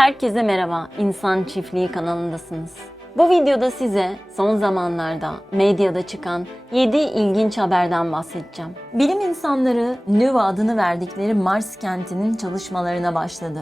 Herkese merhaba, İnsan Çiftliği kanalındasınız. Bu videoda size son zamanlarda medyada çıkan 7 ilginç haberden bahsedeceğim. Bilim insanları Nuva adını verdikleri Mars kentinin çalışmalarına başladı.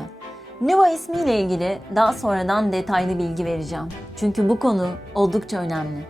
Nuva ismiyle ilgili daha sonradan detaylı bilgi vereceğim. Çünkü bu konu oldukça önemli.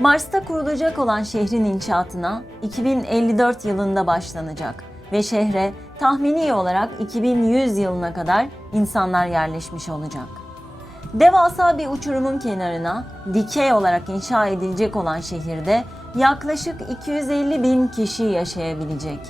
Mars'ta kurulacak olan şehrin inşaatına 2054 yılında başlanacak ve şehre tahmini olarak 2100 yılına kadar insanlar yerleşmiş olacak. Devasa bir uçurumun kenarına dikey olarak inşa edilecek olan şehirde yaklaşık 250 bin kişi yaşayabilecek.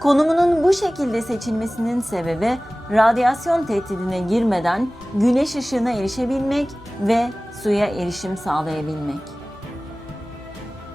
Konumunun bu şekilde seçilmesinin sebebi radyasyon tehdidine girmeden güneş ışığına erişebilmek ve suya erişim sağlayabilmek.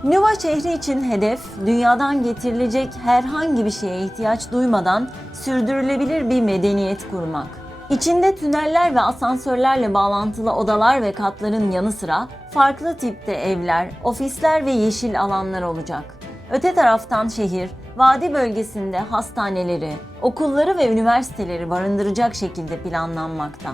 Nuva şehri için hedef, dünyadan getirilecek herhangi bir şeye ihtiyaç duymadan sürdürülebilir bir medeniyet kurmak. İçinde tüneller ve asansörlerle bağlantılı odalar ve katların yanı sıra farklı tipte evler, ofisler ve yeşil alanlar olacak. Öte taraftan şehir, vadi bölgesinde hastaneleri, okulları ve üniversiteleri barındıracak şekilde planlanmakta.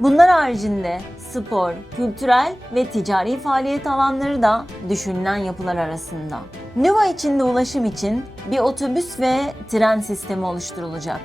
Bunlar haricinde spor, kültürel ve ticari faaliyet alanları da düşünülen yapılar arasında. Nuva içinde ulaşım için bir otobüs ve tren sistemi oluşturulacak.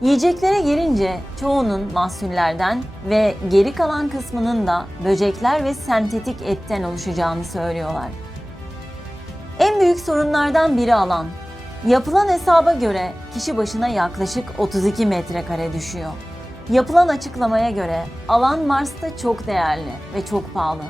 Yiyeceklere gelince çoğunun mahsullerden ve geri kalan kısmının da böcekler ve sentetik etten oluşacağını söylüyorlar. En büyük sorunlardan biri alan. Yapılan hesaba göre kişi başına yaklaşık 32 metrekare düşüyor. Yapılan açıklamaya göre alan Mars'ta çok değerli ve çok pahalı.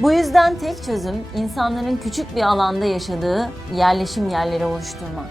Bu yüzden tek çözüm insanların küçük bir alanda yaşadığı yerleşim yerleri oluşturmak.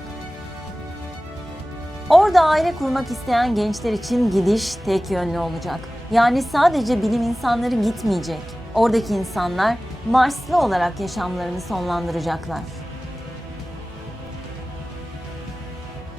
Orada aile kurmak isteyen gençler için gidiş tek yönlü olacak. Yani sadece bilim insanları gitmeyecek. Oradaki insanlar Marslı olarak yaşamlarını sonlandıracaklar.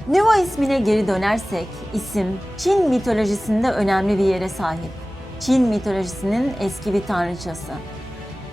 Nuva ismine geri dönersek isim Çin mitolojisinde önemli bir yere sahip. Çin mitolojisinin eski bir tanrıçası.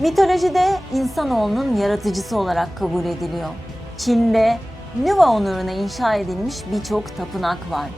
Mitolojide insanoğlunun yaratıcısı olarak kabul ediliyor. Çin'de Nuva onuruna inşa edilmiş birçok tapınak var.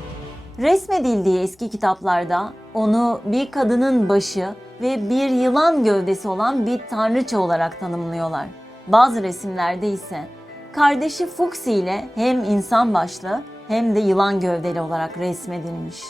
Resmedildiği eski kitaplarda onu bir kadının başı ve bir yılan gövdesi olan bir tanrıça olarak tanımlıyorlar. Bazı resimlerde ise kardeşi Fuxi ile hem insan başlı hem de yılan gövdeli olarak resmedilmiş.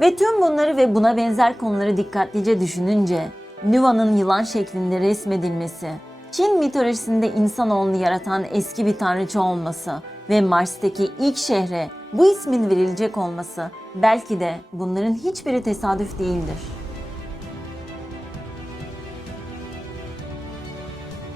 Ve tüm bunları ve buna benzer konuları dikkatlice düşününce Nuva'nın yılan şeklinde resmedilmesi, Çin mitolojisinde insanoğlunu yaratan eski bir tanrıça olması ve Mars'taki ilk şehre bu ismin verilecek olması belki de bunların hiçbiri tesadüf değildir.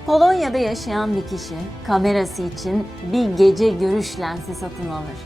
Polonya'da yaşayan bir kişi kamerası için bir gece görüş lensi satın alır.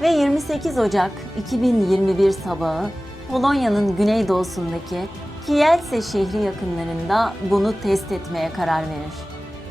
Ve 28 Ocak 2021 sabahı Polonya'nın güneydoğusundaki Kielce şehri yakınlarında bunu test etmeye karar verir.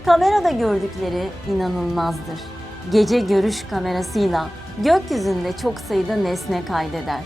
Kamerada gördükleri inanılmazdır. Gece görüş kamerasıyla gökyüzünde çok sayıda nesne kaydeder.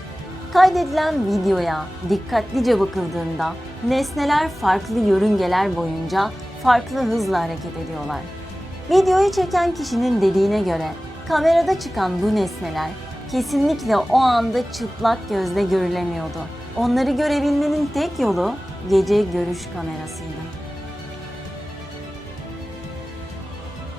Kaydedilen videoya dikkatlice bakıldığında nesneler farklı yörüngeler boyunca farklı hızla hareket ediyorlar. Videoyu çeken kişinin dediğine göre kamerada çıkan bu nesneler kesinlikle o anda çıplak gözle görülemiyordu. Onları görebilmenin tek yolu gece görüş kamerasıydı.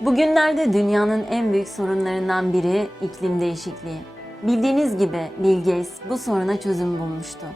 Bugünlerde dünyanın en büyük sorunlarından biri iklim değişikliği. Bildiğiniz gibi Bill Gates bu soruna çözüm bulmuştu.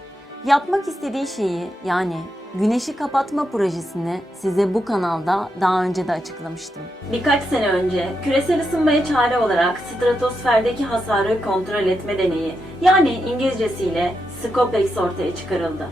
Yapmak istediği şeyi yani güneşi kapatma projesini size bu kanalda daha önce de açıklamıştım. Birkaç sene önce küresel ısınmaya çare olarak stratosferdeki hasarı kontrol etme deneyi yani İngilizcesiyle Scopex ortaya çıkarıldı.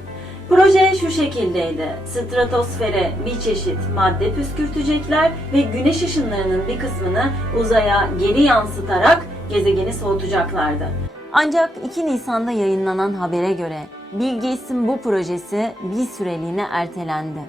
Proje şu şekildeydi. Stratosfere bir çeşit madde püskürtecekler ve güneş ışınlarının bir kısmını uzaya geri yansıtarak gezegeni soğutacaklardı. Ancak 2 Nisan'da yayınlanan habere göre Bill bu projesi bir süreliğine ertelendi.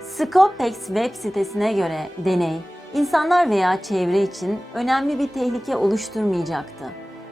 Scopex web sitesine göre deney, insanlar veya çevre için önemli bir tehlike oluşturmayacaktı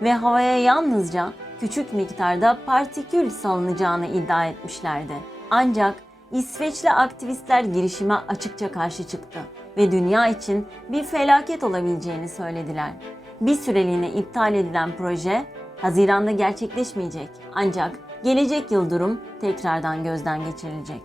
ve havaya yalnızca küçük miktarda partikül salınacağını iddia etmişlerdi. Ancak İsveçli aktivistler girişime açıkça karşı çıktı ve dünya için bir felaket olabileceğini söylediler. Bir süreliğine iptal edilen proje Haziran'da gerçekleşmeyecek ancak gelecek yıl durum tekrardan gözden geçirilecek.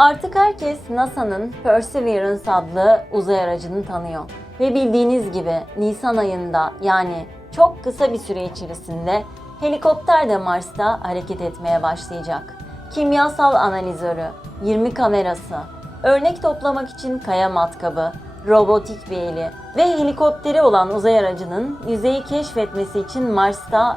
Artık herkes NASA'nın Perseverance adlı uzay aracını tanıyor. Ve bildiğiniz gibi Nisan ayında yani çok kısa bir süre içerisinde helikopter de Mars'ta hareket etmeye başlayacak. Kimyasal analizörü, 20 kamerası, örnek toplamak için kaya matkabı, robotik bir eli ve helikopteri olan uzay aracının yüzeyi keşfetmesi için Mars'ta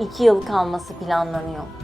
2 yıl kalması planlanıyor.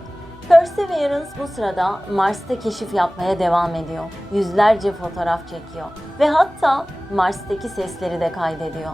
Perseverance bu sırada Mars'ta keşif yapmaya devam ediyor. Yüzlerce fotoğraf çekiyor ve hatta Mars'taki sesleri de kaydediyor.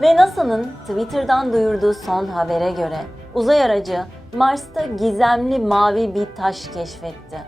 Ve NASA'nın Twitter'dan duyurduğu son habere göre uzay aracı Mars'ta gizemli mavi bir taş keşfetti.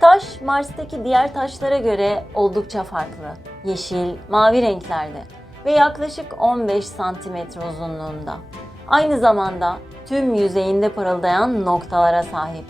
Taş Mars'taki diğer taşlara göre oldukça farklı. Yeşil, mavi renklerde ve yaklaşık 15 santimetre uzunluğunda. Aynı zamanda tüm yüzeyinde parıldayan noktalara sahip.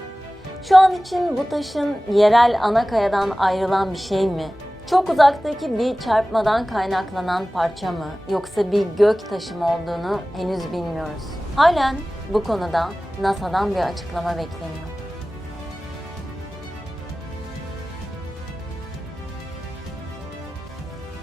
Şu an için bu taşın yerel ana kayadan ayrılan bir şey mi? Çok uzaktaki bir çarpmadan kaynaklanan parça mı yoksa bir gök taşı mı olduğunu henüz bilmiyoruz. Halen bu konuda NASA'dan bir açıklama bekleniyor.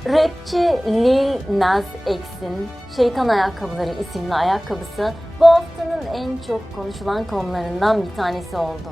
Rapçi Lil Nas X'in Şeytan Ayakkabıları isimli ayakkabısı bu haftanın en çok konuşulan konularından bir tanesi oldu.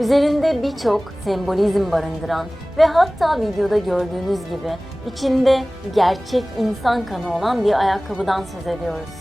Üzerinde birçok sembolizm barındıran ve hatta videoda gördüğünüz gibi içinde gerçek insan kanı olan bir ayakkabıdan söz ediyoruz.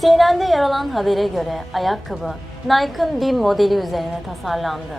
CNN'de yer alan habere göre ayakkabı Nike'ın bir modeli üzerine tasarlandı.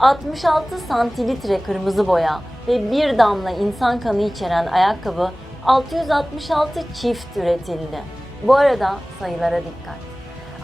66 santilitre kırmızı boya ve bir damla insan kanı içeren ayakkabı 666 çift üretildi. Bu arada sayılara dikkat.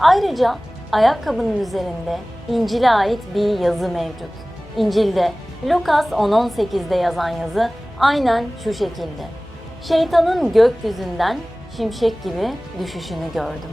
Ayrıca ayakkabının üzerinde İncil'e ait bir yazı mevcut. İncil'de Lukas 10.18'de yazan yazı aynen şu şekilde. Şeytanın gökyüzünden şimşek gibi düşüşünü gördüm.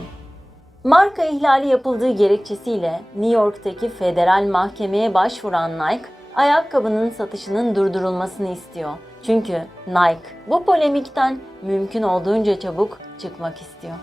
Marka ihlali yapıldığı gerekçesiyle New York'taki federal mahkemeye başvuran Nike, ayakkabının satışının durdurulmasını istiyor. Çünkü Nike bu polemikten mümkün olduğunca çabuk çıkmak istiyor.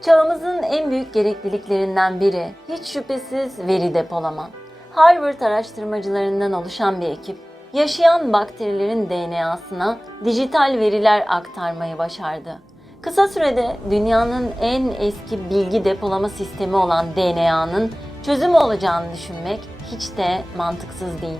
Çağımızın en büyük gerekliliklerinden biri hiç şüphesiz veri depolama. Harvard araştırmacılarından oluşan bir ekip yaşayan bakterilerin DNA'sına dijital veriler aktarmayı başardı. Kısa sürede dünyanın en eski bilgi depolama sistemi olan DNA'nın çözüm olacağını düşünmek hiç de mantıksız değil.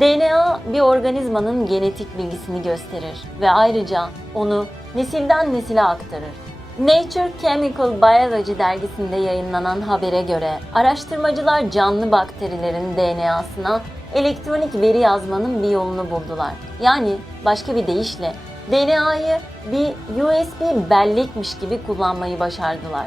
DNA bir organizmanın genetik bilgisini gösterir ve ayrıca onu nesilden nesile aktarır. Nature Chemical Biology dergisinde yayınlanan habere göre araştırmacılar canlı bakterilerin DNA'sına elektronik veri yazmanın bir yolunu buldular. Yani başka bir deyişle DNA'yı bir USB bellekmiş gibi kullanmayı başardılar.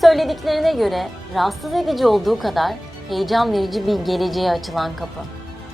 Söylediklerine göre rahatsız edici olduğu kadar heyecan verici bir geleceğe açılan kapı.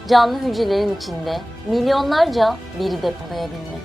Canlı hücrelerin içinde milyonlarca veri depolayabilmek.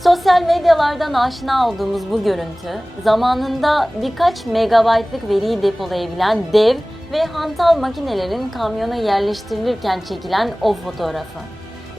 Sosyal medyalardan aşina olduğumuz bu görüntü, zamanında birkaç megabaytlık veriyi depolayabilen dev ve hantal makinelerin kamyona yerleştirilirken çekilen o fotoğrafı.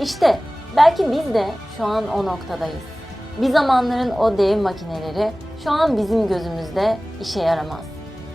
İşte belki biz de şu an o noktadayız. Bir zamanların o dev makineleri şu an bizim gözümüzde işe yaramaz.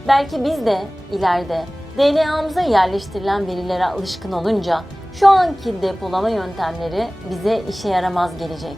Belki biz de ileride DNA'mıza yerleştirilen verilere alışkın olunca şu anki depolama yöntemleri bize işe yaramaz gelecek.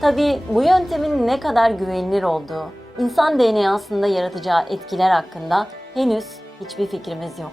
Tabii bu yöntemin ne kadar güvenilir olduğu, insan DNA'sında yaratacağı etkiler hakkında henüz hiçbir fikrimiz yok.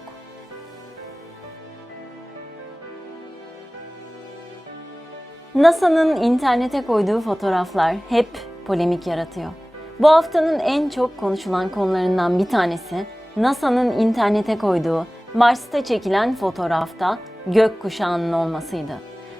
NASA'nın internete koyduğu fotoğraflar hep polemik yaratıyor. Bu haftanın en çok konuşulan konularından bir tanesi NASA'nın internete koyduğu Mars'ta çekilen fotoğrafta gök kuşağının olmasıydı.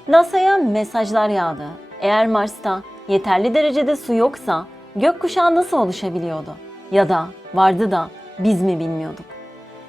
NASA'ya mesajlar yağdı. Eğer Mars'ta yeterli derecede su yoksa gökkuşağı nasıl oluşabiliyordu? Ya da vardı da biz mi bilmiyorduk?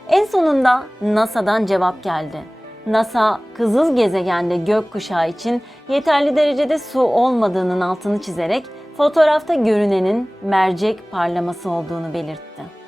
En sonunda NASA'dan cevap geldi. NASA, kızıl gezegende gökkuşağı için yeterli derecede su olmadığının altını çizerek fotoğrafta görünenin mercek parlaması olduğunu belirtti.